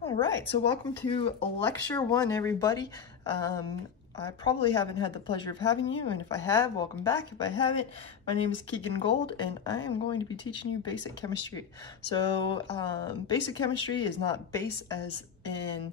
All right, so welcome to lecture one, everybody. Um, I probably haven't had the pleasure of having you, and if I have, welcome back. If I haven't, my name is Keegan Gold, and I am going to be teaching you basic chemistry. So um, basic chemistry is not base as in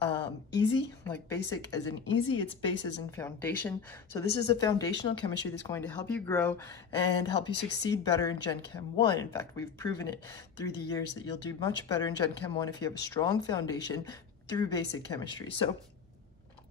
um, easy, like basic as in easy, it's base as in foundation. So this is a foundational chemistry that's going to help you grow and help you succeed better in Gen Chem 1. In fact, we've proven it through the years that you'll do much better in Gen Chem 1 if you have a strong foundation through basic chemistry. So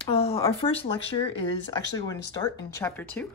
uh, our first lecture is actually going to start in chapter two.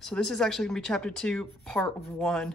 So this is actually going to be chapter two, part one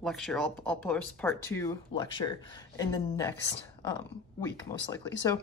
lecture. I'll, I'll post part two lecture in the next um, week, most likely. So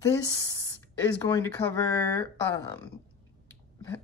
this is going to cover um,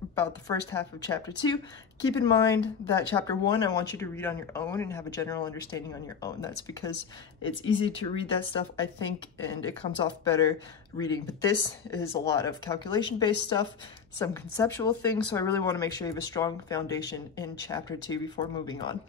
about the first half of chapter two. Keep in mind that chapter one, I want you to read on your own and have a general understanding on your own. That's because it's easy to read that stuff, I think, and it comes off better reading. But this is a lot of calculation-based stuff, some conceptual things, so I really want to make sure you have a strong foundation in chapter two before moving on.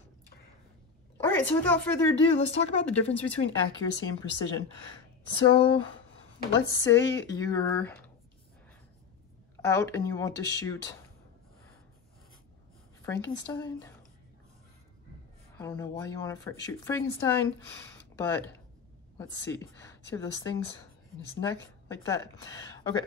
All right, so without further ado, let's talk about the difference between accuracy and precision. So let's say you're out and you want to shoot Frankenstein. I don't know why you want to fr shoot Frankenstein, but let's see. See if those things in his neck like that. Okay,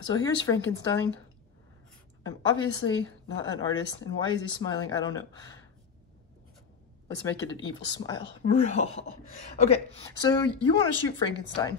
so here's Frankenstein. I'm obviously not an artist, and why is he smiling? I don't know. Let's make it an evil smile. okay, so you want to shoot Frankenstein.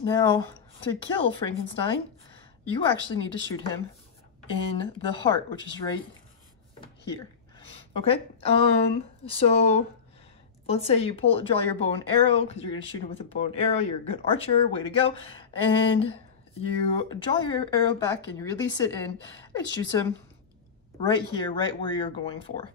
Now, to kill Frankenstein, you actually need to shoot him in the heart, which is right here. Okay, um, so let's say you pull, draw your bow and arrow because you're going to shoot him with a bow and arrow. You're a good archer, way to go. And you draw your arrow back and you release it and it shoots him right here, right where you're going for.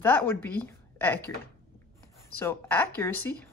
That would be accurate. So accuracy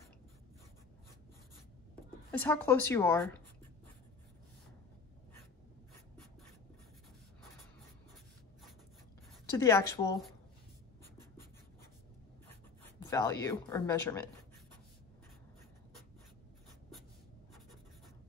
is how close you are to the actual value or measurement.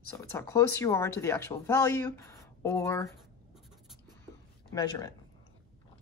So it's how close you are to the actual value or measurement.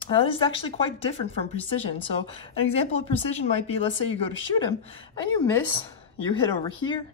Uh, now this is actually quite different from precision. So an example of precision might be, let's say you go to shoot him and you miss, you hit over here,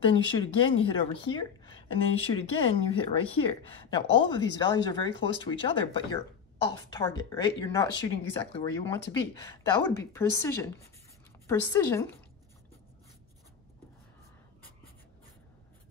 then you shoot again, you hit over here, and then you shoot again, you hit right here. Now all of these values are very close to each other, but you're off target, right? You're not shooting exactly where you want to be. That would be precision. Precision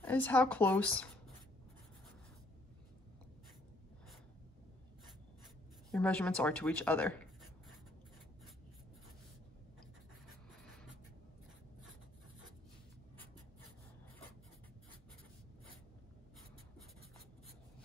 is how close your measurements are to each other.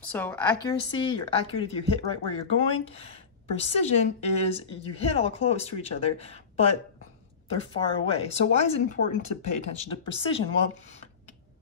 So accuracy, you're accurate if you hit right where you're going. Precision is you hit all close to each other, but they're far away. So why is it important to pay attention to precision? Well,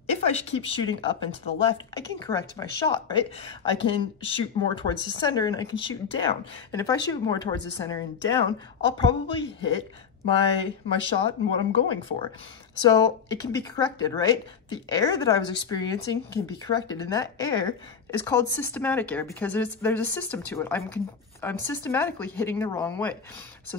if I keep shooting up and to the left, I can correct my shot, right? I can shoot more towards the center and I can shoot down. And if I shoot more towards the center and down, I'll probably hit my, my shot and what I'm going for. So it can be corrected, right? The error that I was experiencing can be corrected and that error is called systematic error because there's, there's a system to it. I'm, I'm systematically hitting the wrong way. So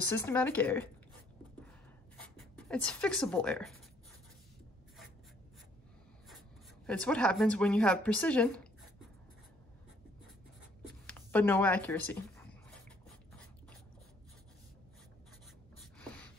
systematic error, it's fixable error. It's what happens when you have precision, but no accuracy.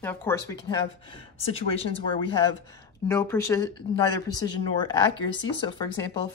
Now, of course, we can have situations where we have no precision, neither precision nor accuracy. So for example,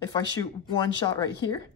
if, if I shoot one shot right here,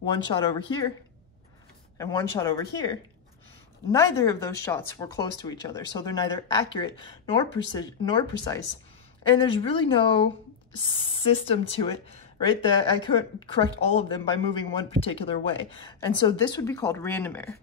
one shot over here, and one shot over here, neither of those shots were close to each other. So they're neither accurate nor precision nor precise. And there's really no system to it, right? That I couldn't correct all of them by moving one particular way. And so this would be called random error.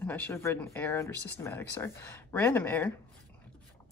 and I should have written error under systematic, sorry. Random error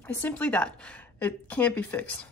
is simply that. It can't be fixed.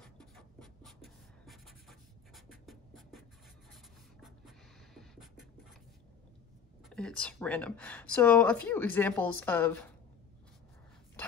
it's random. So a few examples of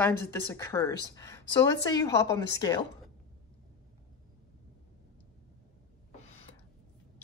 times that this occurs. So let's say you hop on the scale.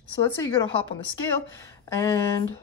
So let's say you go to hop on the scale and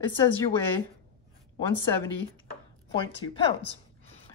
it says you weigh 170.2 pounds.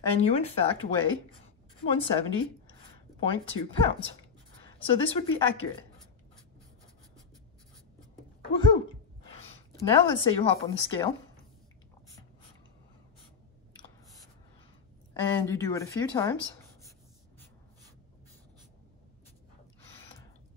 And you in fact weigh 170.2 pounds. So this would be accurate. Woohoo! Now let's say you hop on the scale and you do it a few times.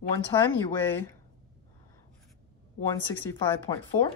One time you weigh 165.4.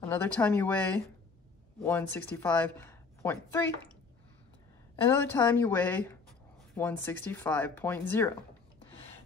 Another time you weigh 165.3. Another time you weigh 165.0.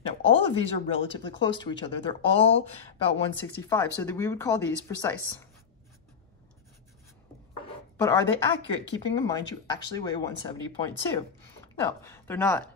Now, all of these are relatively close to each other. They're all about 165, so that we would call these precise. But are they accurate, keeping in mind you actually weigh 170.2? No, they're not.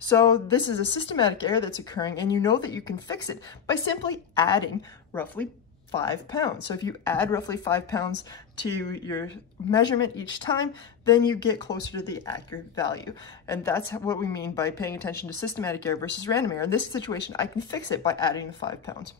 So this is a systematic error that's occurring and you know that you can fix it by simply adding roughly five pounds. So if you add roughly five pounds to your measurement each time, then you get closer to the accurate value. And that's what we mean by paying attention to systematic error versus random error. In this situation, I can fix it by adding the five pounds.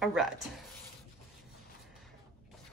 All right.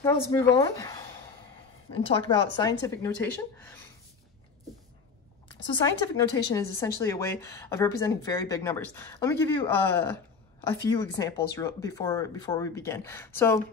Now let's move on and talk about scientific notation. So scientific notation is essentially a way of representing very big numbers. Let me give you uh, a few examples before, before we begin. So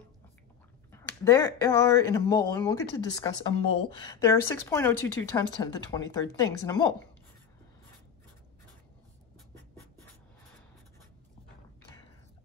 there are in a mole, and we'll get to discuss a mole, there are 6.022 times 10 to the 23rd things in a mole.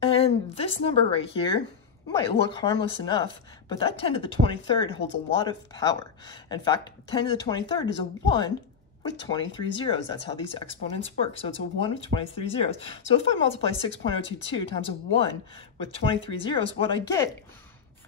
And this number right here might look harmless enough, but that 10 to the 23rd holds a lot of power. In fact, 10 to the 23rd is a 1 with 23 zeros. That's how these exponents work. So it's a 1 with 23 zeros. So if I multiply 6.022 times a 1 with 23 zeros, what I get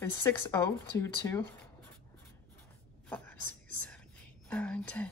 is 6022, 5, 6, 7, 8, 9, 10,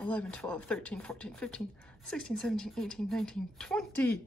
11, 12, 13, 14, 15, 16, 17, 18, 19, 20.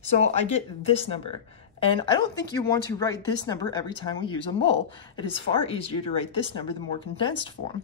So I get this number. And I don't think you want to write this number every time we use a mole. It is far easier to write this number the more condensed form.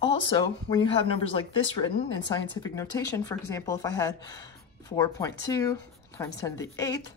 Also, when you have numbers like this written in scientific notation, for example, if I had 4.2 times 10 to the 8th,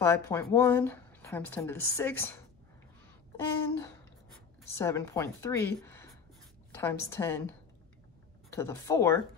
5.1 times 10 to the 6th, and 7.3 times 10 to the 4,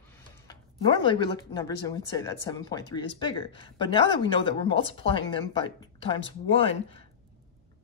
normally we look at numbers and we'd say that 7.3 is bigger. But now that we know that we're multiplying them by times 1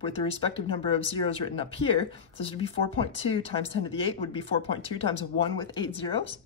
with the respective number of zeros written up here. So this would be 4.2 times 10 to the 8 would be 4.2 times a 1 with 8 zeros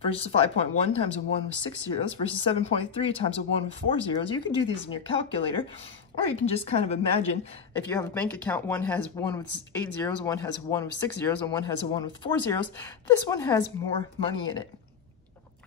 versus 5.1 times a 1 with 6 zeros versus 7.3 times a 1 with 4 zeros. You can do these in your calculator or you can just kind of imagine if you have a bank account, one has 1 with 8 zeros, one has 1 with 6 zeros, and one has a 1 with 4 zeros. This one has more money in it.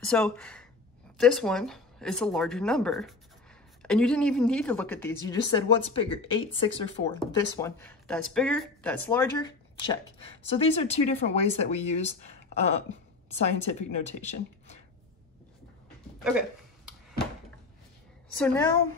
So this one is a larger number and you didn't even need to look at these. You just said, what's bigger, eight, six, or four? This one. That's bigger, that's larger, check. So these are two different ways that we use uh, scientific notation. Okay, so now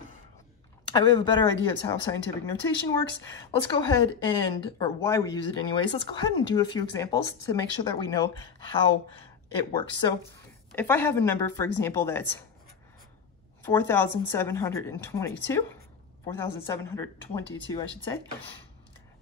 I have a better idea of how scientific notation works. Let's go ahead and, or why we use it anyways, let's go ahead and do a few examples to make sure that we know how it works. So if I have a number, for example, that's 4,722, 4,722, I should say.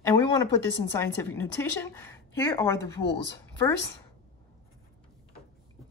And we want to put this in scientific notation. Here are the rules. First,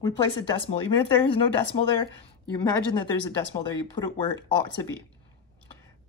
we place a decimal. Even if there is no decimal there, you imagine that there's a decimal there, you put it where it ought to be.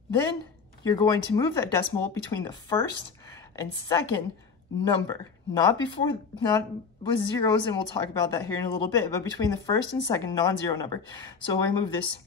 Then you're going to move that decimal between the first and second number, not before, not with zeros, and we'll talk about that here in a little bit, but between the first and second non-zero number. So I move this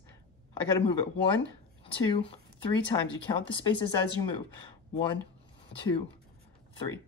I gotta move it one, two, three times. You count the spaces as you move. One, two, three.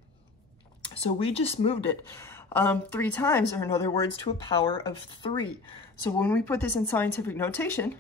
So we just moved it um, three times, or in other words, to a power of three. So when we put this in scientific notation,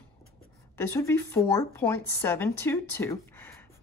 this would be 4.722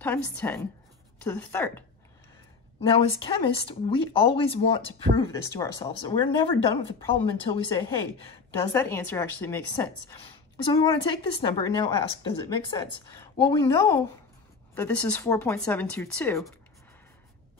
times 10 to the third. Now, as chemists, we always want to prove this to ourselves. We're never done with the problem until we say, hey, does that answer actually make sense? So we want to take this number and now ask, does it make sense? Well, we know that this is 4.722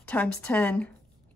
times 10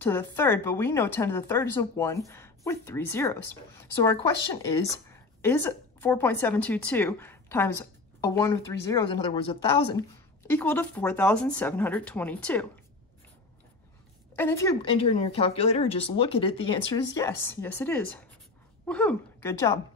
to the third, but we know 10 to the third is a 1 with three zeros. So our question is, is 4.722 times a 1 with three zeros, in other words, a 1,000, equal to 4,722? And if you enter in your calculator or just look at it, the answer is yes. Yes, it is. Woohoo, good job.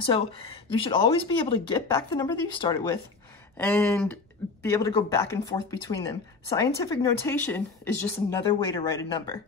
So you should always be able to get back the number that you started with and be able to go back and forth between them. Scientific notation is just another way to write a number.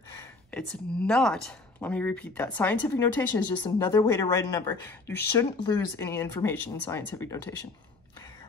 It's not, let me repeat that, scientific notation is just another way to write a number. You shouldn't lose any information in scientific notation.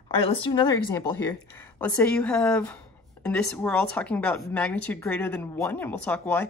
All right, let's do another example here. Let's say you have, and this, we're all talking about magnitude greater than one, and we'll talk why,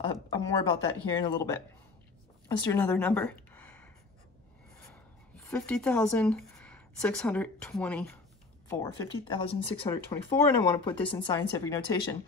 uh, more about that here in a little bit. Let's do another number. 50,624, 50,624, and I want to put this in scientific notation.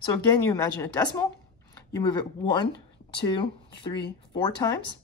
So again, you imagine a decimal, you move it one, two, three, four times.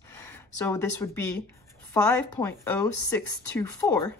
So this would be 5.0624. Let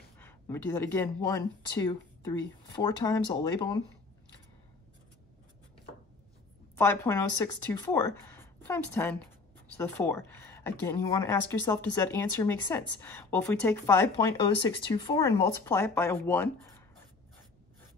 me do that again, one, two, three, four times, I'll label them. 5.0624 times 10 to the 4. Again, you want to ask yourself, does that answer make sense? Well, if we take 5.0624 and multiply it by a 1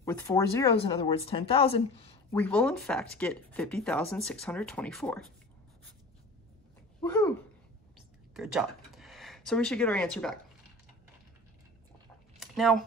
with four zeros, in other words, 10,000, we will in fact get 50,624. Woohoo! Good job. So we should get our answer back. Now,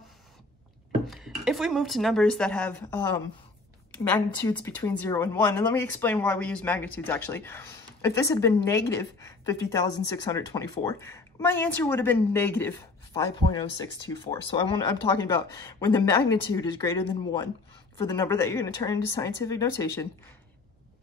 if we move to numbers that have um, magnitudes between 0 and 1, and let me explain why we use magnitudes actually. If this had been negative 50,624, my answer would have been negative 5.0624. So I want, I'm talking about when the magnitude is greater than 1 for the number that you're going to turn into scientific notation,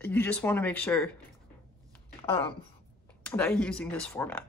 you just want to make sure um, that you're using this format.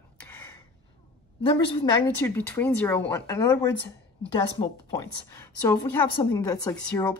Numbers with magnitude between 0 and 1, in other words, decimal points. So if we have something that's like 0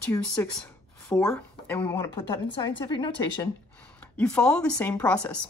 0.0264 and we want to put that in scientific notation, you follow the same process.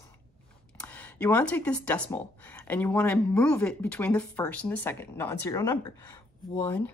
You want to take this decimal and you want to move it between the first and the second non-zero number. One,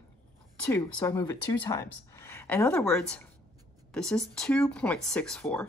two. So I move it two times. In other words, this is 2.64.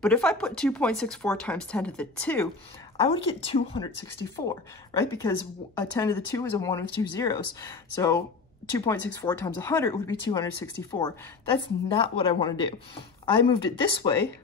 But if I put 2.64 times 10 to the 2, I would get 264, right? Because a 10 to the 2 is a 1 with two zeros. So 2.64 times 100 would be 264. That's not what I want to do. I moved it this way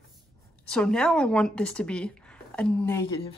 so now I want this to be a negative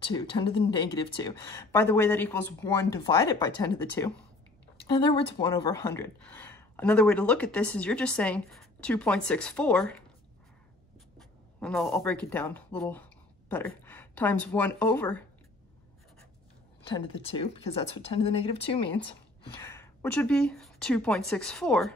2, 10 to the negative 2. By the way, that equals 1 divided by 10 to the 2. In other words, 1 over 100. Another way to look at this is you're just saying 2.64, and I'll, I'll break it down a little better, times 1 over 10 to the 2, because that's what 10 to the negative 2 means, which would be 2.64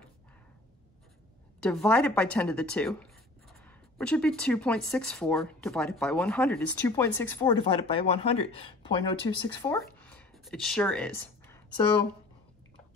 divided by 10 to the 2, which would be 2.64 divided by 100. Is 2.64 divided by 100 0.0264? It sure is. So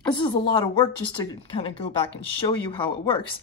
this is a lot of work just to kind of go back and show you how it works.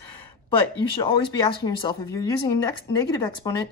But you should always be asking yourself, if you're using a negative exponent,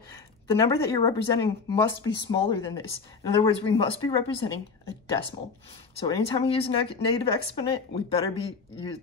the number that you're representing must be smaller than this. In other words, we must be representing a decimal. So anytime we use a neg negative exponent, we better be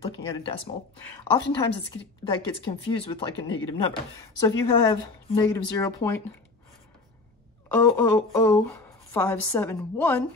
looking at a decimal. Oftentimes it's, that gets confused with like a negative number. So if you have negative 0 0.000571,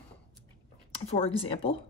for example,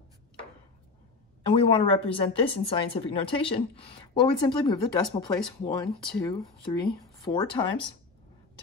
and we want to represent this in scientific notation, well, we'd simply move the decimal place one, two, three, four times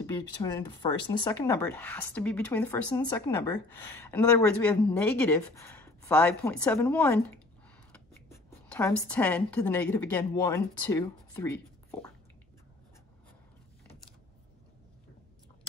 to be between the first and the second number. It has to be between the first and the second number. In other words, we have negative 5.71 times 10 to the negative again, 1, 2, 3, 4.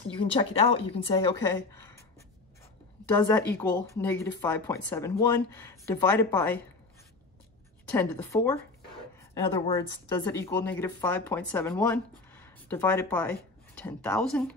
You can check it out. You can say, okay, does that equal negative 5.71 divided by 10 to the 4? In other words, does it equal negative 5.71 divided by 10,000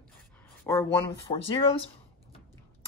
or one with four zeros?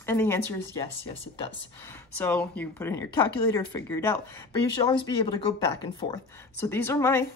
And the answer is yes, yes it does. So you put in your calculator, figure it out, but you should always be able to go back and forth. So these are my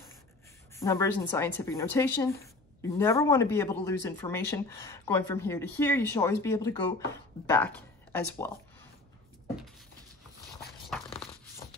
numbers in scientific notation. You never want to be able to lose information going from here to here. You should always be able to go back as well.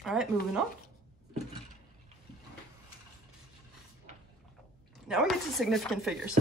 All right, moving on. Now we get to significant figures.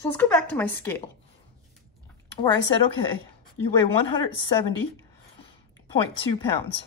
So let's go back to my scale where I said, okay, you weigh 170.2 pounds.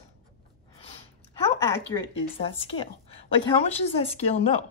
How accurate is that scale? Like how much does that scale know?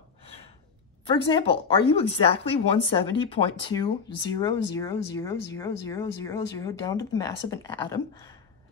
For example, are you exactly 170.200000000 down to the mass of an atom?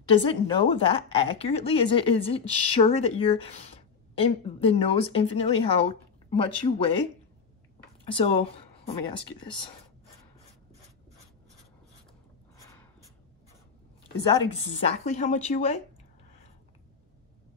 Does it know that accurately? Is it is it sure that you're in, it knows infinitely how much you weigh? So let me ask you this. Is that exactly how much you weigh?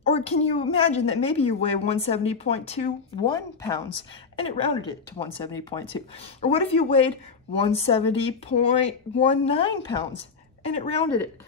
Or can you imagine that maybe you weigh 170.21 pounds and it rounded it to 170.2? Or what if you weighed 170.19 pounds and it rounded it?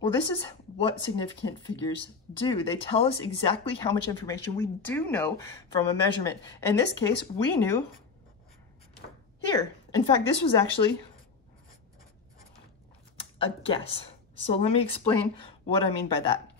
Well, this is what significant figures do. They tell us exactly how much information we do know from a measurement. In this case, we knew here. In fact, this was actually a guess. So let me explain what I mean by that.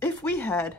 If we had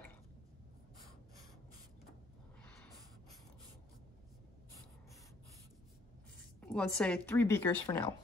let's say three beakers for now,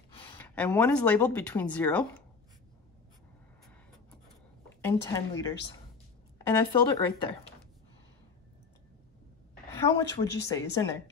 and one is labeled between zero and 10 liters, and I filled it right there. How much would you say is in there?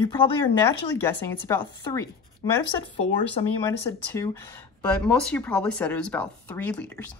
You probably are naturally guessing it's about three. You might have said four, some of you might have said two, but most of you probably said it was about three liters.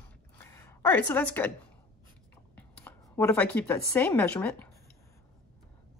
All right, so that's good. What if I keep that same measurement,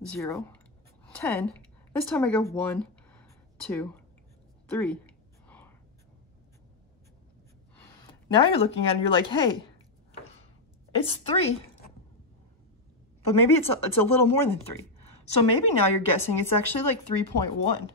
zero, 10, this time I go one, two, three. Now you're looking at it, you're like, hey, it's three, but maybe it's a, it's a little more than three. So maybe now you're guessing it's actually like 3.1.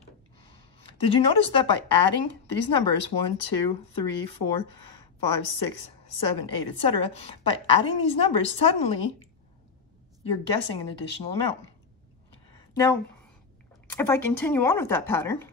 Did you notice that by adding these numbers, one, two, three, four, five, six, seven, eight, etc., by adding these numbers, suddenly you're guessing an additional amount. Now, if I continue on with that pattern,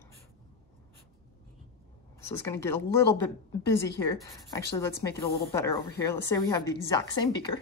so it's going to get a little bit busy here. Actually, let's make it a little better over here. Let's say we have the exact same beaker.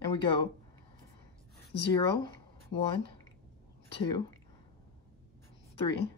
And we go zero, one, two, three,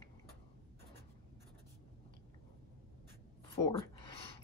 four.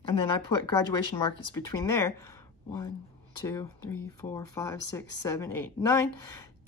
And then I put graduation markers between there. One, two, three, four, five, six, seven, eight, nine.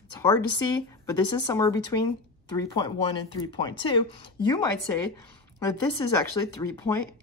It's hard to see, but this is somewhere between 3.1 and 3.2. You might say that this is actually 3.15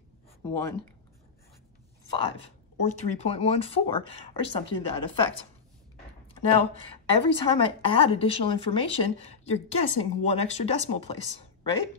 or 3.14 or something to that effect. Now, every time I add additional information, you're guessing one extra decimal place, right?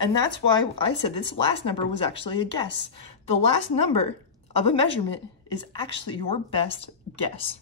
And that's why I said this last number was actually a guess. The last number of a measurement is actually your best guess.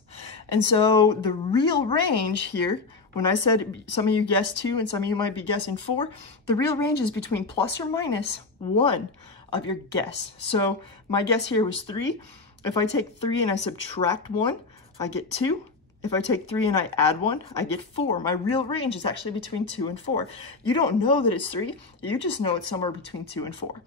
And so the real range here, when I said some of you guessed two and some of you might be guessing four, the real range is between plus or minus one of your guess. So my guess here was three. If I take three and I subtract one, I get two. If I take three and I add one, I get four. My real range is actually between two and four. You don't know that it's three, you just know it's somewhere between two and four.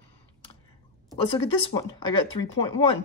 Let's look at this one. I got 3.1.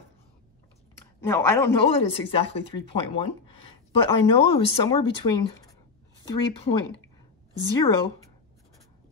Now, I don't know that it's exactly 3.1, but I know it was somewhere between 3.0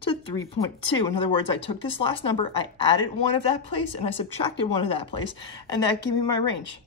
to 3.2. In other words, I took this last number, I added one of that place, and I subtracted one of that place, and that gave me my range.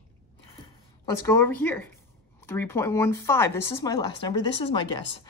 Let's go over here. 3.15. This is my last number. This is my guess.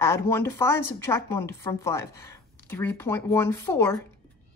Add 1 to 5, subtract 1 from 5. 3.14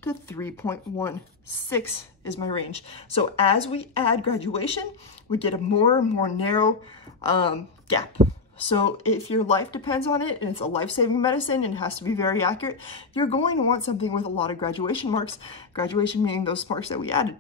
to 3.16 is my range. So as we add graduation, we get a more and more narrow um, gap. So if your life depends on it and it's a life-saving medicine and it has to be very accurate, you're going to want something with a lot of graduation marks. Graduation meaning those marks that we added.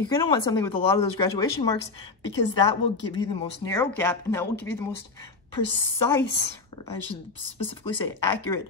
You're going to want something with a lot of those graduation marks because that will give you the most narrow gap and that will give you the most precise, or I should specifically say accurate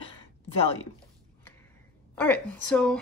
value. All right, so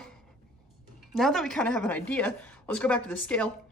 now that we kind of have an idea, let's go back to the scale.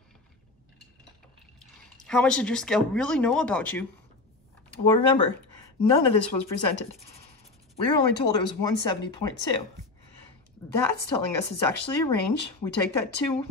How much did your scale really know about you? Well, remember, none of this was presented. We were only told it was 170.2. That's telling us it's actually a range. We take that two,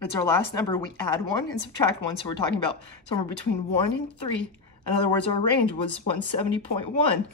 it's our last number, we add one and subtract one. So we're talking about somewhere between one and three. In other words, our range was 170.1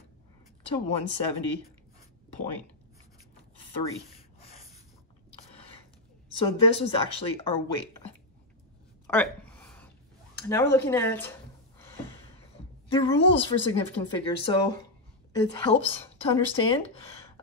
to 170.3. So this was actually our weight. All right, now we're looking at the rules for significant figures. So it helps to understand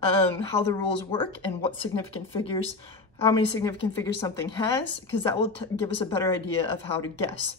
um, how the rules work and what significant figures, how many significant figures something has, because that will give us a better idea of how to guess.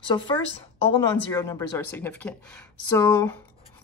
So first, all non-zero numbers are significant. So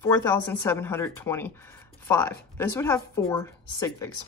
4,725. This would have four sig figs.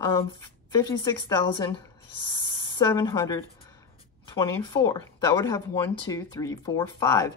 Um, 56,724. That would have one, two, three, four, five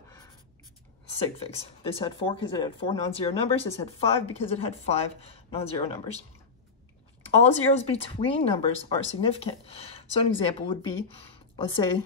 sig figs. This had four because it had four non-zero numbers. This had five because it had five non-zero numbers. All zeros between numbers are significant. So an example would be, let's say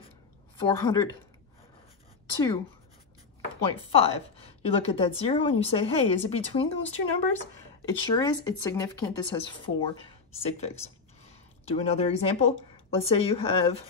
402.5. You look at that zero and you say, hey, is it between those two numbers? It sure is. It's significant. This has four sig figs. Do another example. Let's say you have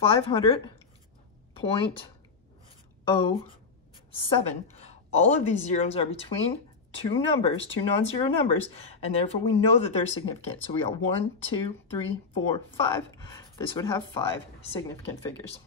500.07. All of these zeros are between two numbers, two non-zero numbers, and therefore we know that they're significant. So we got one, two, three, four, five. This would have five significant figures.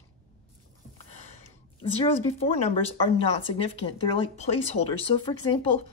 Zeros before numbers are not significant. They're like placeholders. So for example,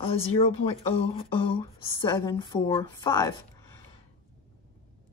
uh, 0.00745.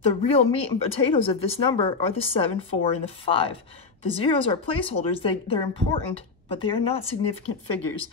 The real meat and potatoes of this number are the 7, 4, and the 5. The zeros are placeholders. They, they're important, but they are not significant figures.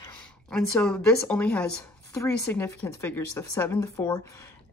And so this only has three significant figures, the 7, the 4,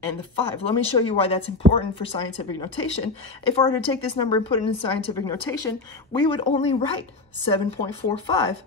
and the 5. Let me show you why that's important for scientific notation. If I were to take this number and put it in scientific notation, we would only write 7.45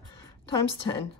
times 10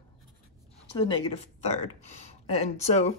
to the negative third. And so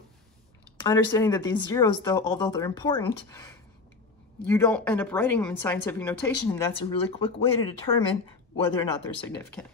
understanding that these zeros, though, although they're important, you don't end up writing them in scientific notation, and that's a really quick way to determine whether or not they're significant.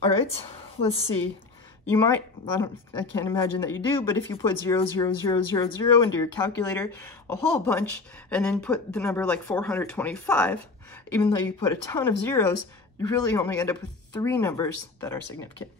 All right, let's see. You might, I don't, I can't imagine that you do, but if you put zero, zero, zero, zero, zero into your calculator a whole bunch, and then put the number like 425, even though you put a ton of zeros, you really only end up with three numbers that are significant.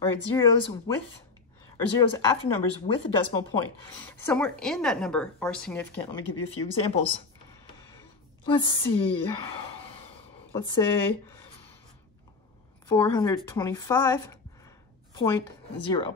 All right, zeros with or zeros after numbers with a decimal point. Somewhere in that number are significant. Let me give you a few examples. Let's see. Let's say 425.0.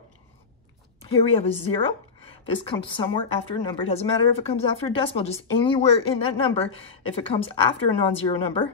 Here we have a zero. This comes somewhere after a number. It doesn't matter if it comes after a decimal, just anywhere in that number. If it comes after a non-zero number,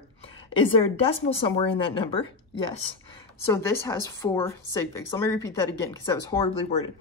is there a decimal somewhere in that number? Yes. So this has four sig figs. Let me repeat that again because that was horribly worded.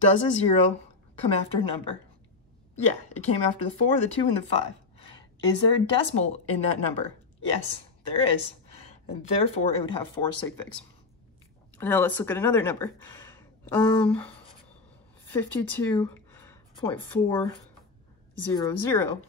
Does a zero come after a number? Yeah, it came after the four, the two, and the five. Is there a decimal in that number? Yes, there is. And therefore, it would have four sig figs. Now let's look at another number. Um, 52.400.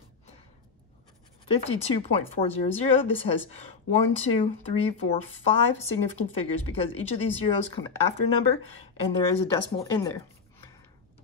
52.400, this has one, two, three, four, five significant figures because each of these zeros come after a number and there is a decimal in there.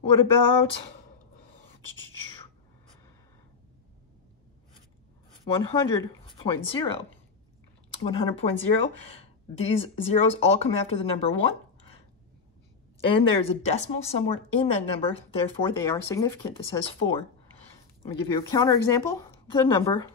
What about 100.0? 100.0, these zeros all come after the number one and there's a decimal somewhere in that number, therefore they are significant. This has four. Let me give you a counter example, the number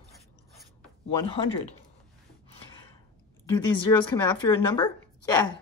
100. Do these zeros come after a number? Yeah.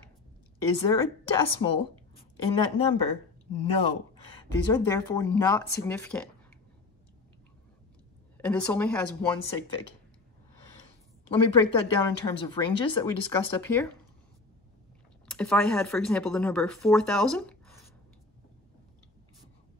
Is there a decimal in that number? No. These are therefore not significant. And this only has one sig fig. Let me break that down in terms of ranges that we discussed up here. If I had, for example, the number 4,000,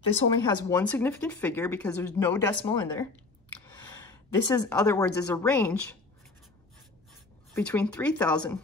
this only has one significant figure because there's no decimal in there. This is, in other words, is a range between 3,000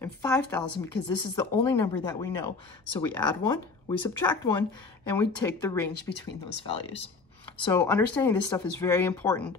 and 5,000 because this is the only number that we know. So we add one, we subtract one, and we take the range between those values. So understanding this stuff is very important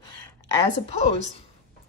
as opposed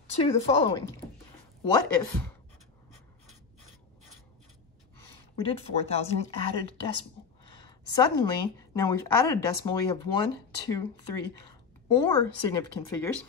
to the following. What if we did 4,000 and added a decimal? Suddenly, now we've added a decimal, we have one, two, three, four significant figures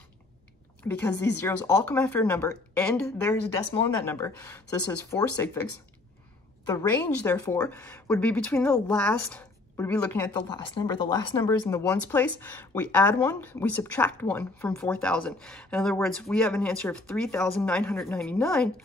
because these zeros all come after a number and there's a decimal in that number. So this is four sig figs. The range, therefore, would be between the last, would be looking at the last number. The last number is in the ones place. We add one, we subtract one from 4,000. In other words, we have an answer of 3,999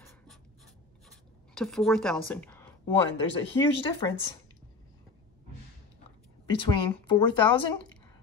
to 4,001. There's a huge difference between 4,000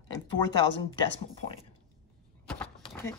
and 4,000 decimal point. Okay,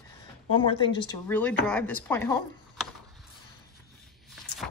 one more thing just to really drive this point home.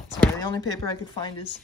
Sorry, the only paper I could find is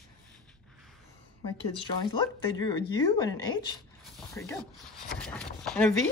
my kids' drawings. Look, they drew a U and an H. Pretty good. And a V.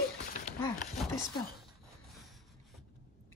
Wow, what they spell?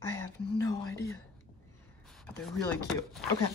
I have no idea. But they're really cute. Okay,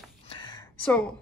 so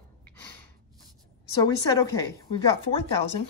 so we said, okay, we've got 4,000.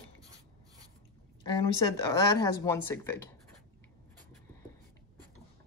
And we said uh, that has one sig fig.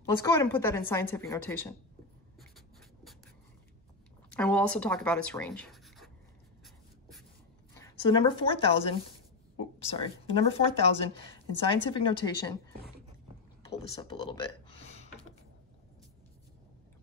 Let's go ahead and put that in scientific notation. And we'll also talk about its range. So the number 4,000, sorry, the number 4,000 in scientific notation, pull this up a little bit.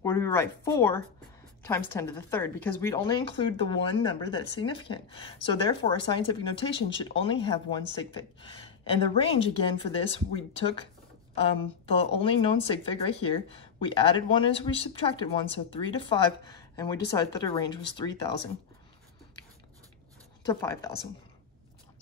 Where do we write 4 times 10 to the third? Because we'd only include the one number that's significant. So therefore, our scientific notation should only have one sig fig. And the range, again, for this, we took um, the only known sig fig right here. We added one as we subtracted one, so 3 to 5, and we decided that our range was 3,000 to 5,000.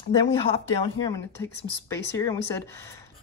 Then we hop down here. I'm going to take some space here, and we said,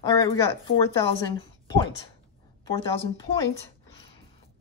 all right, we got 4,000 point. 4,000 point,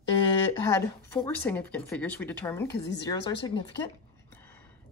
it had four significant figures we determined because these zeros are significant.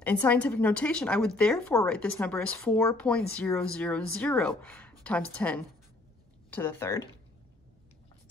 In scientific notation, I would therefore write this number as 4.000 times 10 to the third.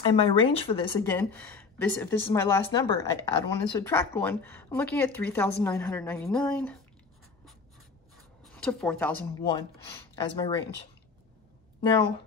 And my range for this, again, this if this is my last number, I add one and subtract one, I'm looking at 3,999 to 4,001 as my range. Now,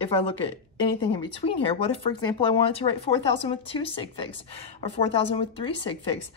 if I look at anything in between here, what if, for example, I wanted to write 4,000 with two sig figs or 4,000 with three sig figs?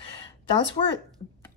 That's where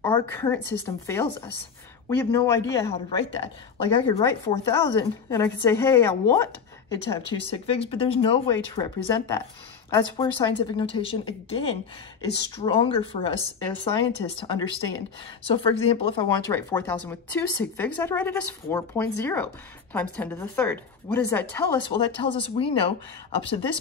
our current system fails us. We have no idea how to write that. Like I could write 4,000 and I could say, hey, I want it to have two sig figs, but there's no way to represent that. That's where scientific notation, again, is stronger for us as scientists to understand. So for example, if I wanted to write 4,000 with two sig figs, I'd write it as 4.0 times 10 to the third. What does that tell us? Well, that tells us we know up to this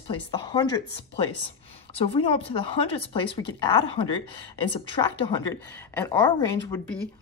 place, the hundredths place. So if we know up to the hundredths place, we could add 100 and subtract 100, and our range would be,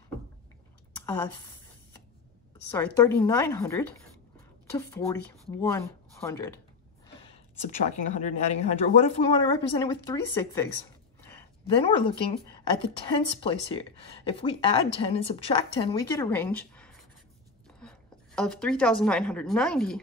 uh, sorry, 3,900 to 4,100. Subtracting 100 and adding 100. What if we want to represent it with three sig figs? Then we're looking at the tens place here. If we add 10 and subtract 10, we get a range of 3,990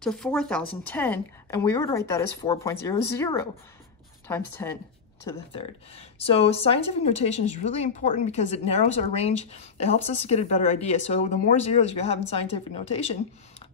to 4,010, and we would write that as 4.00 times 10 to the third. So scientific notation is really important because it narrows our range. It helps us to get a better idea. So the more zeros you have in scientific notation,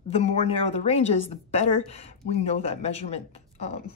the more narrow the range is, the better we know that measurement, um,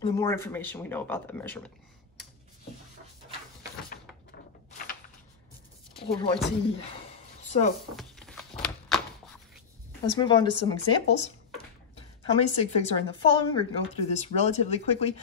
the more information we know about that measurement. Alrighty, so let's move on to some examples. How many sig figs are in the following? We're to go through this relatively quickly.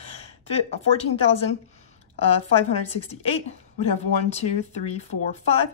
14,568 uh, would have one, two, three, four, five.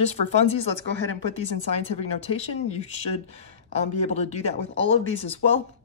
Just for funsies, let's go ahead and put these in scientific notation. You should um, be able to do that with all of these as well.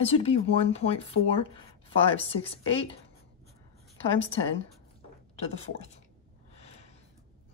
This would be 1.4568 times 10 to the fourth.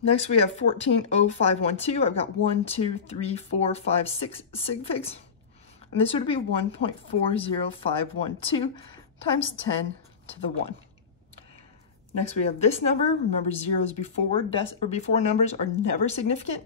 Next, we have 140512. I've got one, two, three, four, five, six sig figs. And this would be 1.40512 times 10 to the 1. Next, we have this number. Remember, zeros before or before numbers are never significant.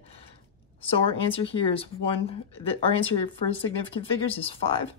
So our answer here is 1. The, our answer for significant figures is 5.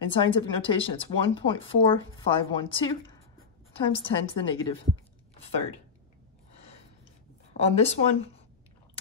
In scientific notation, it's 1.4512 times 10 to the negative third. On this one,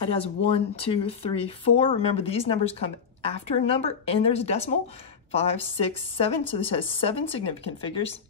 it has one, two, three, four. Remember, these numbers come after a number and there's a decimal. Five, six, seven. So this has seven significant figures.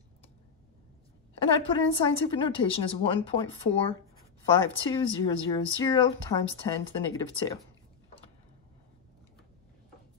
And I'd put it in scientific notation as 1.452000 times 10 to the negative 2.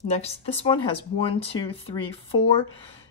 Next, this one has one, two, three, four.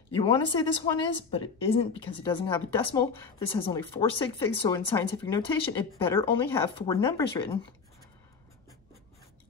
You want to say this one is, but it isn't because it doesn't have a decimal. This has only four sig figs, so in scientific notation, it better only have four numbers written.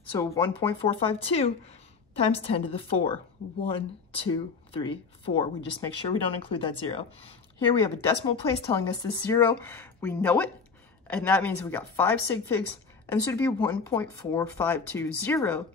So 1.452 times 10 to the 4. 1, 2, 3, 4. We just make sure we don't include that 0. Here we have a decimal place telling us this 0. We know it, and that means we got 5 sig figs, and this would be 1.4520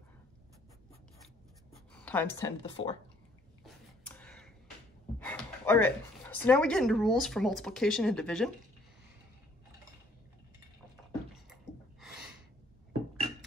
times 10 to the 4. All right, so now we get into rules for multiplication and division.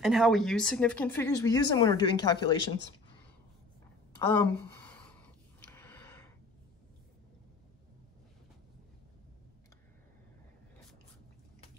And how we use significant figures. We use them when we're doing calculations. Um,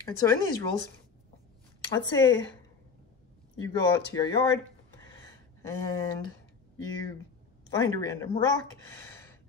and so in these rules, let's say you go out to your yard and you find a random rock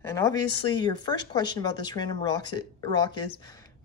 and obviously your first question about this random rock is,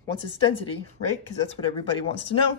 what's its density, right? Because that's what everybody wants to know.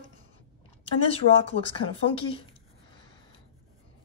And this rock looks kind of funky,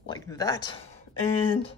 like that, and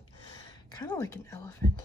kind of like an elephant.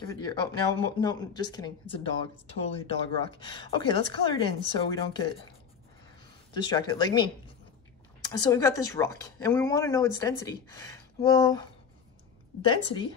Give it your, oh, now, no, just kidding. It's a dog. It's totally a dog rock. Okay, let's color it in so we don't get distracted like me. So we've got this rock, and we want to know its density. Well, density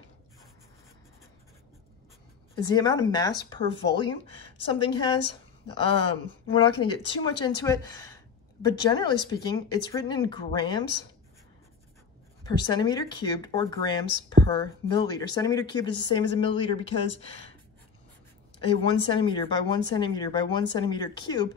is the amount of mass per volume something has. Um, we're not going to get too much into it, but generally speaking, it's written in grams per centimeter cubed or grams per milliliter. Centimeter cubed is the same as a milliliter because a one centimeter by one centimeter by one centimeter cube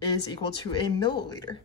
is equal to a milliliter.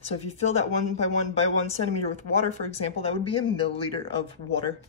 So if you fill that one by one by one centimeter with water, for example, that would be a milliliter of water.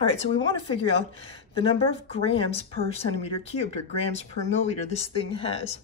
All right, so we want to figure out the number of grams per centimeter cubed or grams per milliliter this thing has.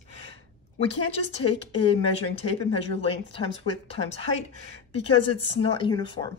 We can't just take a measuring tape and measure length times width times height because it's not uniform.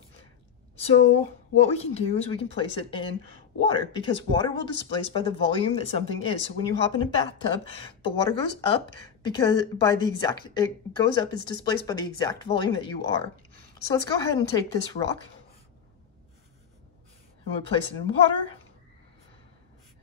So what we can do is we can place it in water because water will displace by the volume that something is. So when you hop in a bathtub, the water goes up because by the exact, it goes up, it's displaced by the exact volume that you are. So let's go ahead and take this rock and we place it in water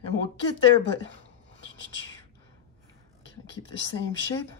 and we'll get there, but keep the same shape?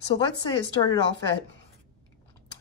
So let's say it started off at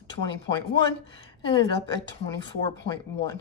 20.1 and ended up at 24.1,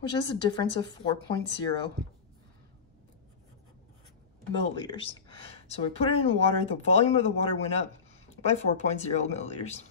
which is a difference of 4.0 milliliters. So we put it in water, the volume of the water went up by 4.0 milliliters.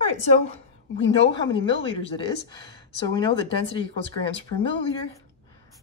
All right, so we know how many milliliters it is. So we know that density equals grams per milliliter.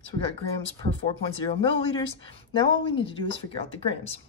So we got grams per 4.0 milliliters. Now all we need to do is figure out the grams.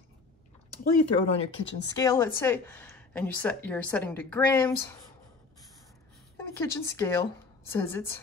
Well, you throw it on your kitchen scale, let's say, and you set your setting to grams. And the kitchen scale says it's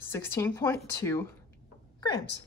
16.2 grams.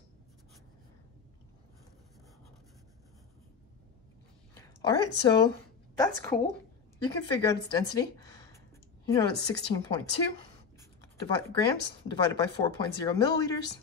All right, so that's cool. You can figure out its density. You know it's 16.2 divide, grams divided by 4.0 milliliters.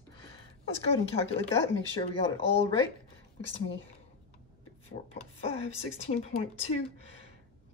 Let's go ahead and calculate that and make sure we got it all right. Looks to me 4.5, 16.2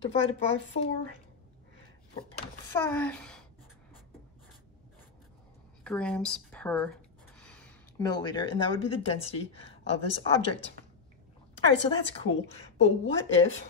divided by 4, 4.5 grams per milliliter, and that would be the density of this object. All right, so that's cool, but what if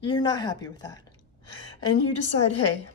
you're not happy with that? And you decide, hey,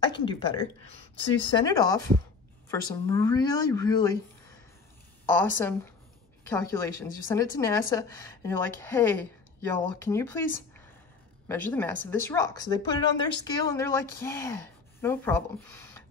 I can do better. So you send it off for some really, really awesome calculations. You send it to NASA and you're like, hey, y'all, can you please measure the mass of this rock? So they put it on their scale and they're like, yeah, no problem.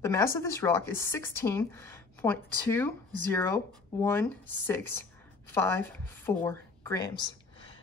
The mass of this rock is 16.201654 grams.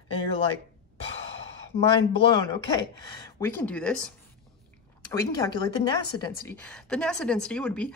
And you're like, mind blown. Okay, we can do this we can calculate the NASA density. The NASA density would be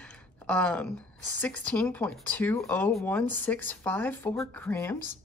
um, 16.201654 grams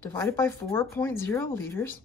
divided by 4.0 liters.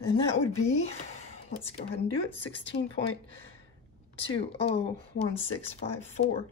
And that would be, let's go ahead and do it, 16.201654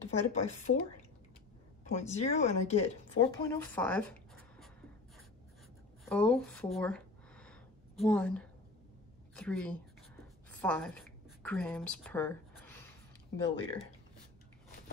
divided by 4.0 and I get 4.05 04135 grams per milliliter.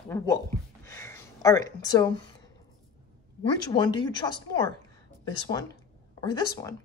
Whoa. All right, so which one do you trust more? This one or this one?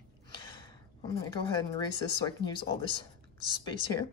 I'm gonna go ahead and erase this so I can use all this space here.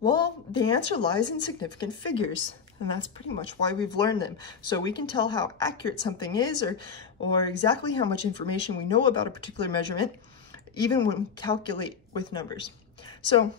Well, the answer lies in significant figures, and that's pretty much why we've learned them. So we can tell how accurate something is or, or exactly how much information we know about a particular measurement, even when we calculate with numbers. So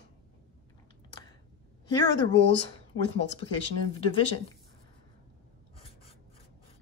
here are the rules with multiplication and division.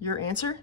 Your answer,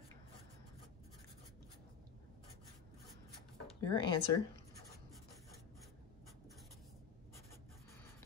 your answer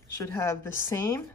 should have the same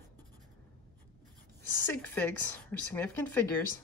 sig figs or significant figures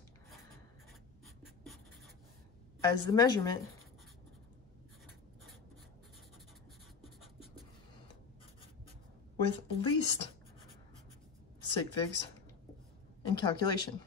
as the measurement with least sig figs in calculation.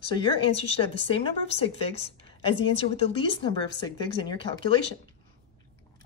So your answer should have the same number of sig figs as the answer with the least number of sig figs in your calculation.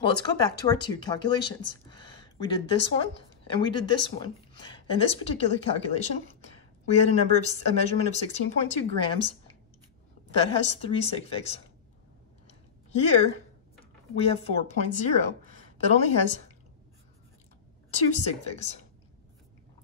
Well, let's go back to our two calculations. We did this one and we did this one. In this particular calculation, we had a number of a measurement of 16.2 grams that has three sig figs. Here, we have 4.0 that only has two sig figs.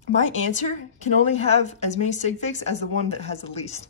My answer can only have as many sig figs as the one that has the least.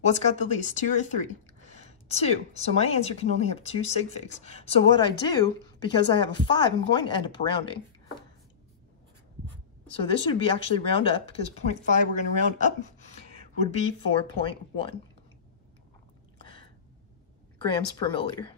What's got the least, two or three? Two, so my answer can only have two sig figs. So what I do, because I have a five, I'm going to end up rounding. So this would be actually round up because 0.5 we're going to round up would be 4.1 grams per milliliter.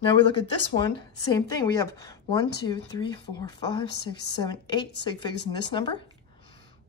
Now we look at this one, same thing. We have one, two, three, four, five, six, seven, eight sig figs in this number.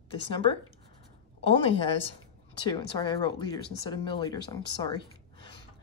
This number only has two. And sorry, I wrote liters instead of milliliters. I'm sorry.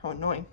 How annoying.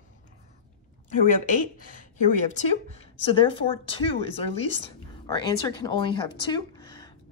Here we have eight. Here we have two. So therefore, two is our least. Our answer can only have two.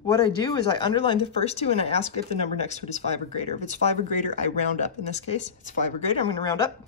What I do is I underline the first two and I ask if the number next to it is five or greater. If it's five or greater, I round up. In this case, it's five or greater. I'm gonna round up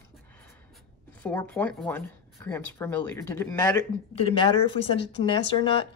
4.1 grams per milliliter. Did it matter? Did it matter if we sent it to NASA or not?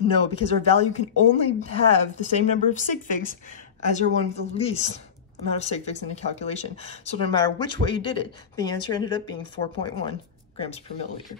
No, because our value can only have the same number of sig figs as your one with the least amount of sig figs in the calculation. So no matter which way you did it, the answer ended up being 4.1 grams per milliliter.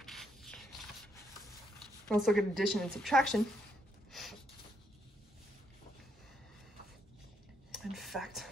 Let's look at addition and subtraction. In fact,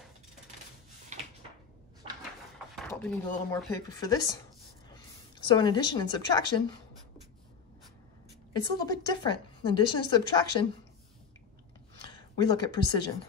probably need a little more paper for this. So in addition and subtraction, it's a little bit different. In addition and subtraction, we look at precision.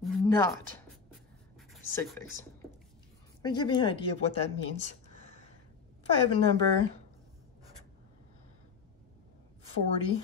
Not sig figs. Let me give you an idea of what that means. If I have a number 40,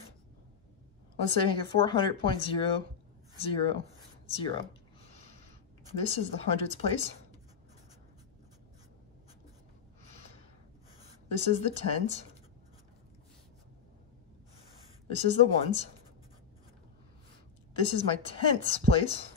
let's say I make it 400.000. This is the hundreds place. This is the tens. This is the ones. This is my tenths place.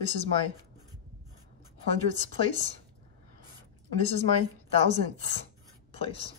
This is my hundredths place. And this is my thousandths place.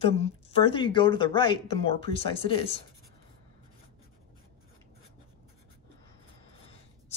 The further you go to the right, the more precise it is.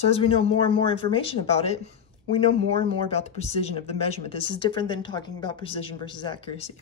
So as we know more and more information about it, we know more and more about the precision of the measurement. This is different than talking about precision versus accuracy.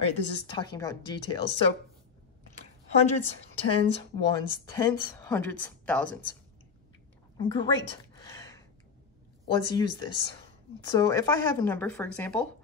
All right, this is talking about details. So hundreds, tens, ones, tenths, hundreds, thousands. Great let's use this. So if I have a number, for example,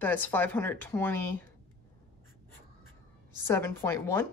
that's 527.1,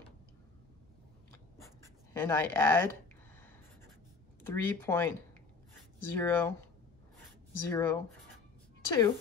and I add 3.002,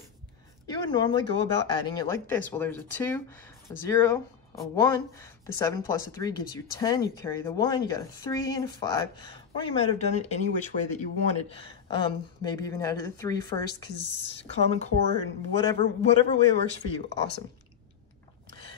you would normally go about adding it like this. Well, there's a 2, a 0, a 1. The 7 plus a 3 gives you 10. You carry the 1. You got a 3 and a 5. Or you might have done it any which way that you wanted. Um, maybe even added the 3 first because Common Core and whatever, whatever way works for you. Awesome.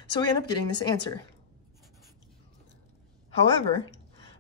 So we end up getting this answer. However,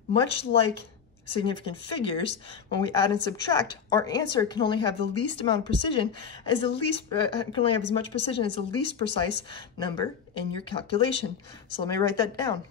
much like significant figures, when we add and subtract, our answer can only have the least amount of precision as the least, uh, can only have as much precision as the least precise number in your calculation. So let me write that down.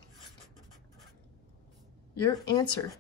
Your answer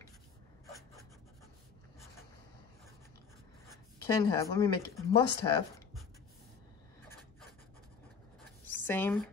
can have, let me make it, must have, same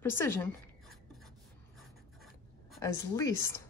precision as least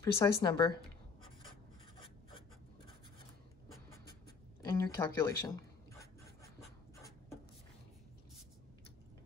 precise number in your calculation.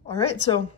All right, so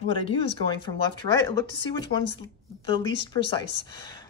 what I do is going from left to right, I look to see which one's the least precise.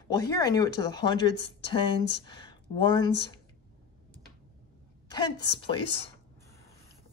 Well, here I knew it to the hundreds, tens, ones, tenths place.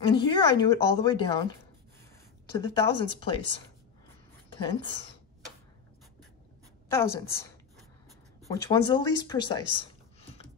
And here I knew it all the way down to the thousandths place. Tenths, thousandths. Which one's the least precise?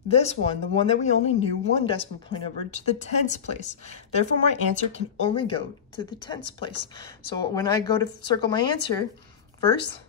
This one, the one that we only knew one decimal point over to the tenths place. Therefore, my answer can only go to the tenths place. So when I go to circle my answer, first,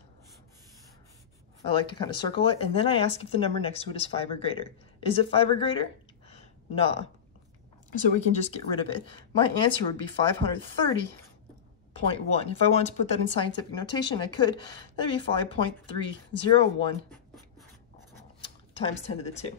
I like to kind of circle it, and then I ask if the number next to it is five or greater. Is it five or greater? Nah. So we can just get rid of it. My answer would be 530.1. If I wanted to put that in scientific notation, I could. That'd be 5.301 times 10 to the 2.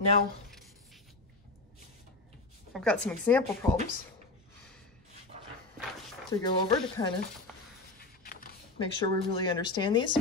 Now, I've got some example problems to go over to kind of make sure we really understand these.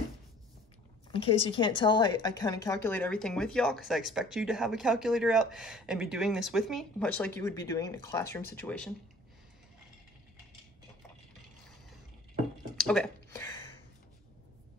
In case you can't tell, I, I kind of calculate everything with y'all because I expect you to have a calculator out and be doing this with me, much like you would be doing in a classroom situation. Okay,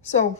so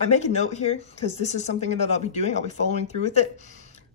I make a note here because this is something that I'll be doing. I'll be following through with it.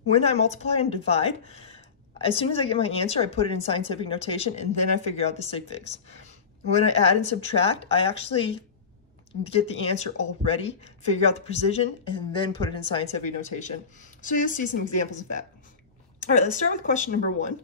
When I multiply and divide, as soon as I get my answer, I put it in scientific notation and then I figure out the sig figs. When I add and subtract, I actually get the answer already, figure out the precision, and then put it in scientific notation. So you'll see some examples of that. All right, let's start with question number one.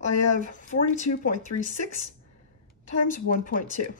I have 42.36 times 1.2.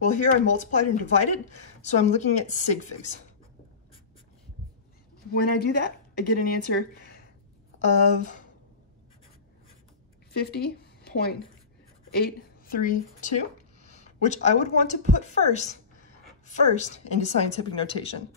Well, here I multiplied and divided, so I'm looking at sig figs. When I do that, I get an answer of 50.832, which I would want to put first, first into scientific notation.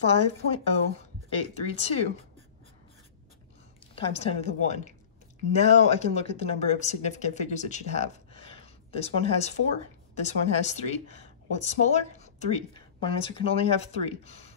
5.0832 times 10 to the 1. Now I can look at the number of significant figures it should have. This one has 4, this one has 3, What's smaller? 3. My answer can only have 3.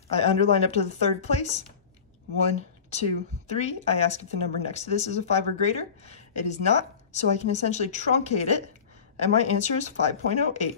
I underline up to the third place. One, two, three. I ask if the number next to this is a 5 or greater. It is not, so I can essentially truncate it, and my answer is 5.08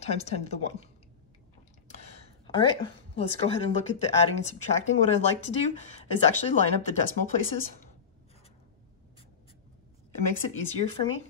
times 10 to the 1. All right, let's go ahead and look at the adding and subtracting. What I'd like to do is actually line up the decimal places. It makes it easier for me.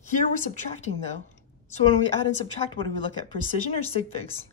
Here we're subtracting though. So when we add and subtract, what do we look at? Precision or sig figs?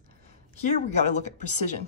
Here we gotta look at precision.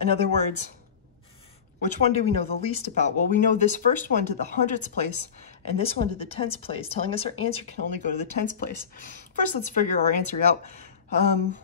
In other words, which one do we know the least about? Well, we know this first one to the hundredths place and this one to the tenths place, telling us our answer can only go to the tenths place. First, let's figure our answer out. Um,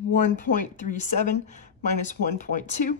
1.37 minus 1.2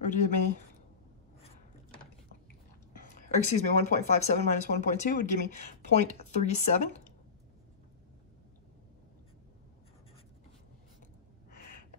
or give me, or excuse me, 1.57 minus 1.2 would give me 0.37.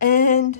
And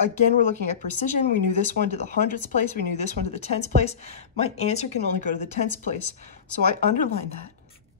again, we're looking at precision. We knew this one to the hundredths place. We knew this one to the tenths place. My answer can only go to the tenths place. So I underline that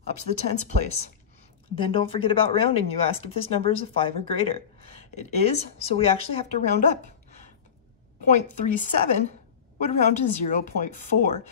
up to the tenths place. Then don't forget about rounding. You asked if this number is a 5 or greater. It is, so we actually have to round up. 0.37 would round to 0.4.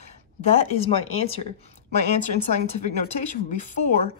That is my answer. My answer in scientific notation would be 4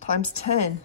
times 10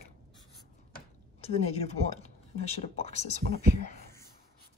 to the negative 1. And I should have boxed this one up here.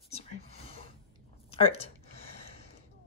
Sorry. All right.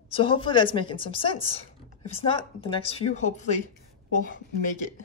So hopefully that's making some sense. If it's not, the next few hopefully will make it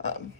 um,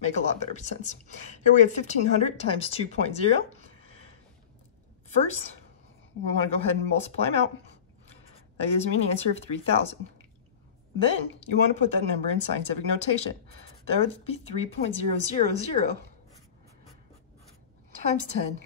make a lot better sense. Here we have 1500 times 2.0. First, we want to go ahead and multiply them out. That gives me an answer of 3000. Then you want to put that number in scientific notation. That would be 3.000 times 10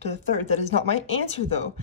to the third. That is not my answer though.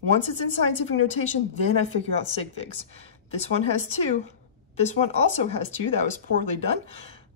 Once it's in scientific notation, then I figure out sig figs. This one has two. This one also has two. That was poorly done.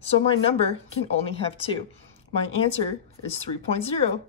So my number can only have two. My answer is 3.0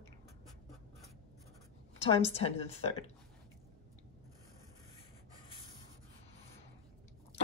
times 10 to the third.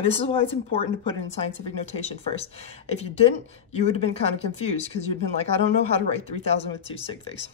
this is why it's important to put it in scientific notation first. If you didn't, you would have been kind of confused because you'd been like, I don't know how to write 3,000 with two sig figs.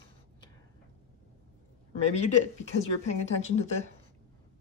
Or maybe you did because you were paying attention to the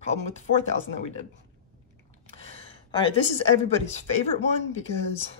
problem with the 4,000 that we did. All right, this is everybody's favorite one because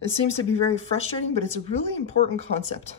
it seems to be very frustrating, but it's a really important concept.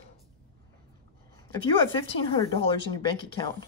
If you have $1,500 in your bank account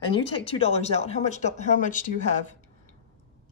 and you take $2 out, how much, do, how much do you have?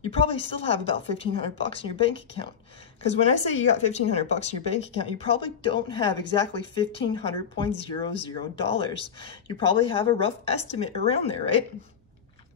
You probably still have about 1500 bucks in your bank account. Because when I say you got 1500 bucks in your bank account, you probably don't have exactly $1,500.00. You probably have a rough estimate around there, right?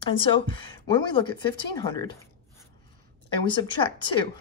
And so when we look at 1500 and we subtract 2,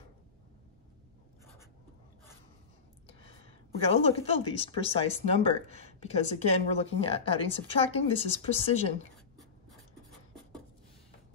we got to look at the least precise number because again, we're looking at adding, subtracting. This is precision.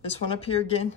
This one up here again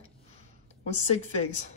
was sig figs.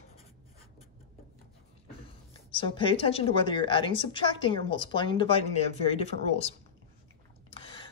So pay attention to whether you're adding, subtracting, or multiplying and dividing. They have very different rules.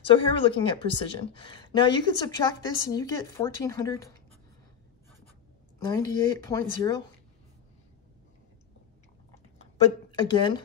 So here we're looking at precision. Now you could subtract this and you get 1498.0. But again,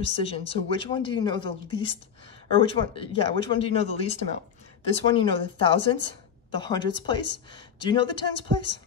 precision. So which one do you know the least, or which one, yeah, which one do you know the least amount? This one you know the thousands, the hundreds place. Do you know the tens place?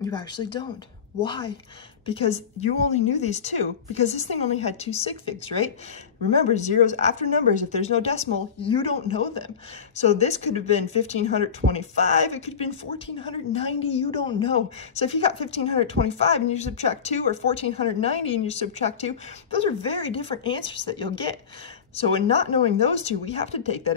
You actually don't. Why? Because you only knew these two, because this thing only had two sig figs, right? Remember, zeros after numbers, if there's no decimal, you don't know them. So this could have been 1525, it could have been 1490, you don't know. So if you got 1525 and you subtract two, or 1490 and you subtract two, those are very different answers that you'll get. So in not knowing those two, we have to take that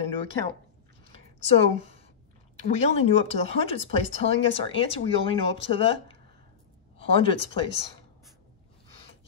into account. So we only knew up to the hundreds place, telling us our answer, we only know up to the hundreds place.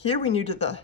Here we knew to the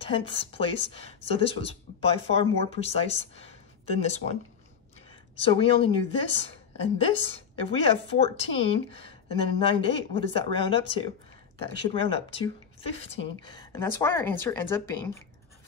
tenths place, so this was by far more precise than this one. So we only knew this and this. If we have 14 and then a 9 to 8, what does that round up to? That should round up to 15. And that's why our answer ends up being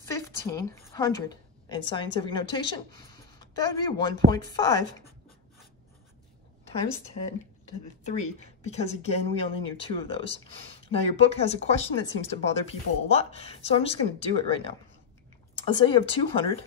1500. In scientific notation, that would be 1.5 times 10 to the 3, because again, we only knew two of those. Now your book has a question that seems to bother people a lot, so I'm just gonna do it right now. Let's say you have 200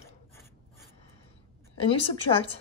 and you subtract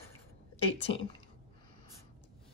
18.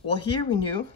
Well, here we knew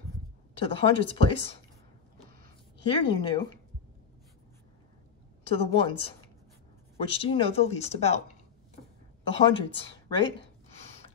to the hundreds place. Here you knew to the ones. Which do you know the least about? The hundreds, right?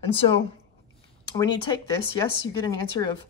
And so when you take this, yes, you get an answer of,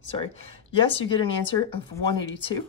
sorry, Yes, you get an answer of 182.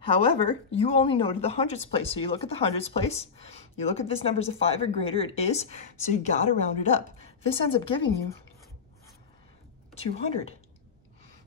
However, you only know to the hundreds place. So you look at the hundreds place, you look at this number as a five or greater, it is, so you gotta round it up. This ends up giving you 200.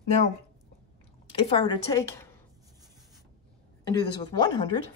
Now, if I were to take and do this with 100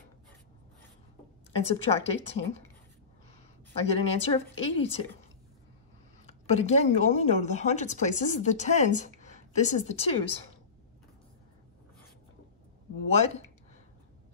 and subtract 18, I get an answer of 82. But again, you only know to the hundreds place. This is the tens, this is the twos. What,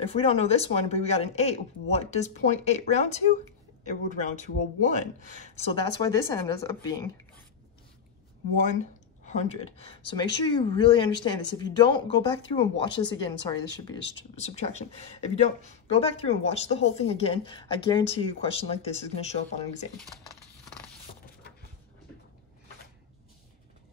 if we don't know this one, but we got an eight, what does 0.8 round to? It would round to a one. So that's why this ends up being 100. So make sure you really understand this. If you don't, go back through and watch this again. Sorry, this should be a subtraction. If you don't, go back through and watch the whole thing again. I guarantee you a question like this is going to show up on an exam.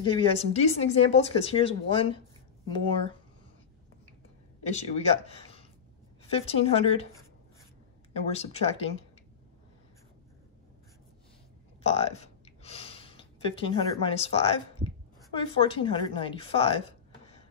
I gave you guys some decent examples because here's one more issue. We got 1500 and we're subtracting 5. 1500 minus 5 we have 1495.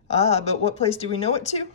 Ah, but what place do we know it to?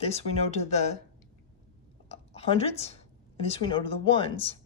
This we know to the hundreds, and this we know to the ones.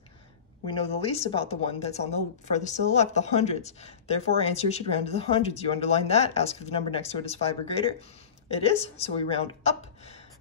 We know the least about the one that's on the furthest to the left, the hundreds. Therefore, our answer should round to the hundreds. You underline that, ask if the number next to it is 5 or greater. It is, so we round up.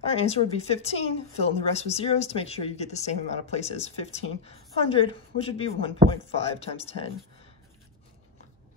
Our answer would be 15. Fill in the rest with zeros to make sure you get the same amount of places. 1500, which would be 1.5 times 10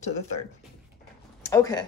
to the third. Okay,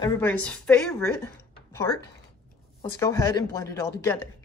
everybody's favorite part. Let's go ahead and blend it all together.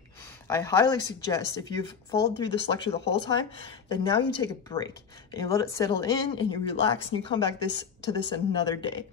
I highly suggest if you've followed through this lecture the whole time, then now you take a break and you let it settle in and you relax and you come back this to this another day.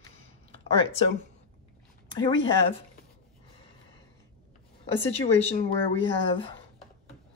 All right, so here we have a situation where we have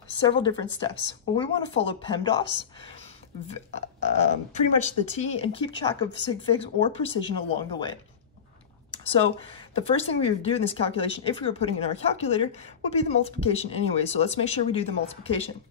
several different steps. Well, we want to follow PEMDAS, um, pretty much the T, and keep track of sig figs or precision along the way. So the first thing we would do in this calculation, if we were putting in our calculator, would be the multiplication anyway. So let's make sure we do the multiplication.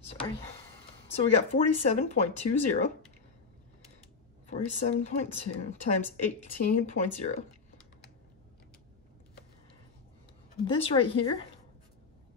Sorry. So we got 47.20 47.2 times 18.0. This right here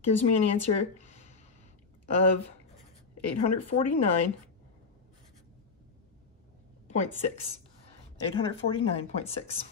gives me an answer of 849.6. 849.6.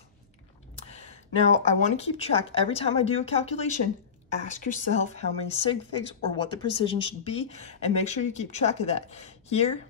Now, I want to keep track every time I do a calculation, ask yourself how many sig figs or what the precision should be, and make sure you keep track of that. Here,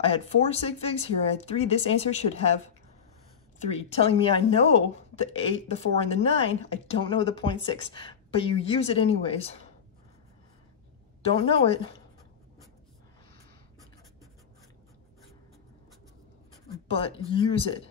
I had four sig figs. Here I had three. This answer should have three, telling me I know the eight, the four, and the nine. I don't know the 0.6, but you use it anyways. Don't know it. But use it.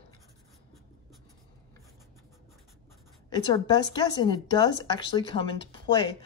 It's our best guess, and it does actually come into play.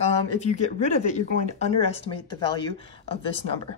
Um, if you get rid of it, you're going to underestimate the value of this number.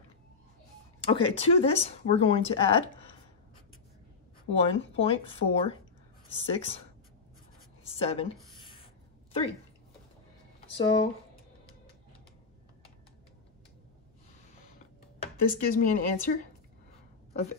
Okay, to this, we're going to add 1.4673. So this gives me an answer of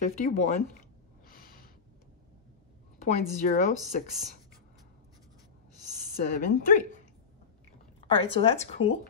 851.0673. All right, so that's cool.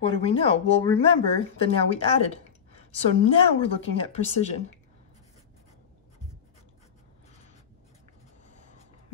What do we know? Well, remember that now we added. So now we're looking at precision.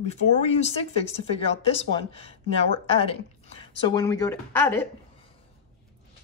Before we use sig figs to figure out this one, now we're adding. So when we go to add it,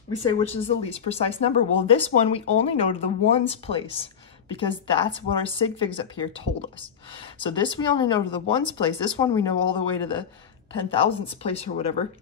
we say which is the least precise number. Well, this one we only know to the ones place because that's what our sig figs up here told us. So this we only know to the ones place. This one we know all the way to the 10 thousandths place or whatever.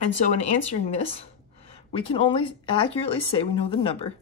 And so in answering this, we can only accurately say we know the number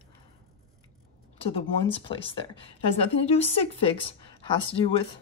to the ones place there. It has nothing to do with sig figs, has to do with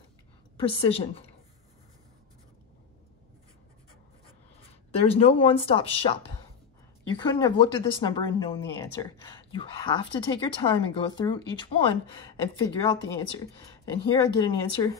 precision. There's no one-stop shop. You couldn't have looked at this number and known the answer. You have to take your time and go through each one and figure out the answer. And here I get an answer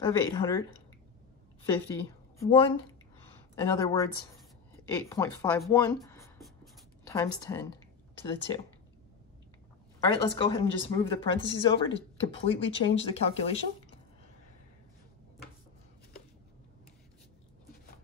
of 851. In other words, 8.51 times 10 to the 2. All right, let's go ahead and just move the parentheses over to completely change the calculation.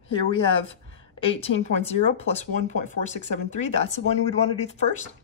Here we have 18.0 plus 1.4673. That's the one we'd want to do first.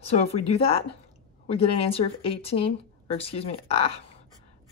So if we do that, we get an answer of 18, or excuse me, ah,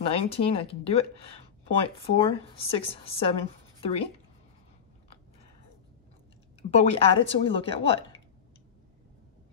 19, I can do it, 0.4673 but we add it so we look at what?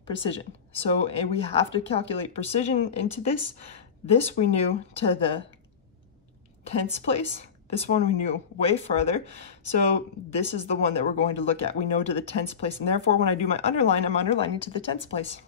Precision. So we have to calculate precision into this. This we knew to the tenths place, This one we knew way further. So this is the one that we're going to look at. We know to the tens place. And therefore, when I do my underline, I'm underlining to the tens place.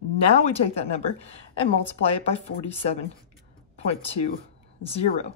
Now we take that number and multiply it by 47.20.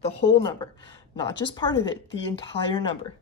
The whole number, not just part of it, the entire number.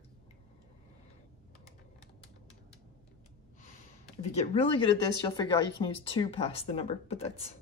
If you get really good at this, you'll figure out you can use two past the number, but that's.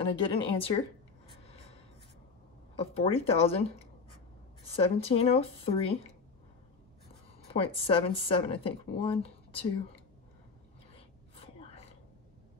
And I get an answer of 40,1703.77, I think. One, two, four.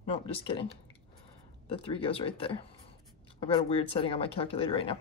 No, I'm just kidding. The three goes right there. I've got a weird setting on my calculator right now.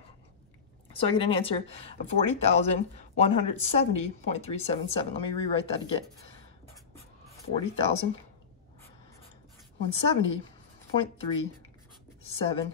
So I get an answer of 40,170.377. Let me rewrite that again. 40,000,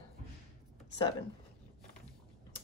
170.377.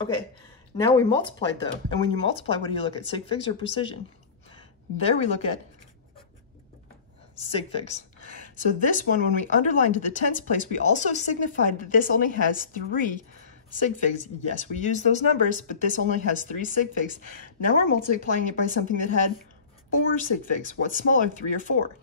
Okay, now we multiplied though. And when you multiply, what do you look at, sig figs or precision? There we look at sig figs. So this one, when we underline to the tens place, we also signified that this only has three sig figs. Yes, we use those numbers, but this only has three sig figs. Now we're multiplying it by something that had four sig figs. What's smaller, three or four?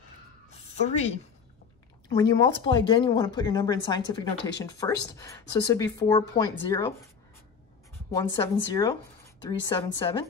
Three. When you multiply again, you want to put your number in scientific notation first. So this would be 4.0, 377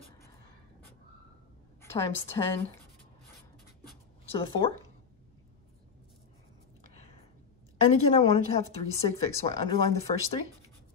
times 10 to the 4. And again, I wanted to have three sig figs, so I underline the first three.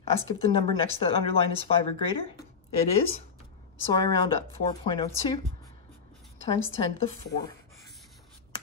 Ask if the number next to that underline is 5 or greater. It is, so I round up 4.02 times 10 to the 4.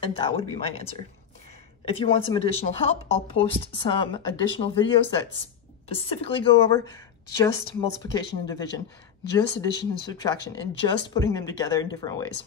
And that would be my answer. If you want some additional help, I'll post some additional videos that specifically go over just multiplication and division, just addition and subtraction, and just putting them together in different ways.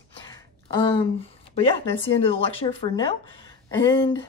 Um, but yeah, that's the end of the lecture for now. And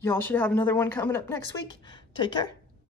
y'all should have another one coming up next week. Take care.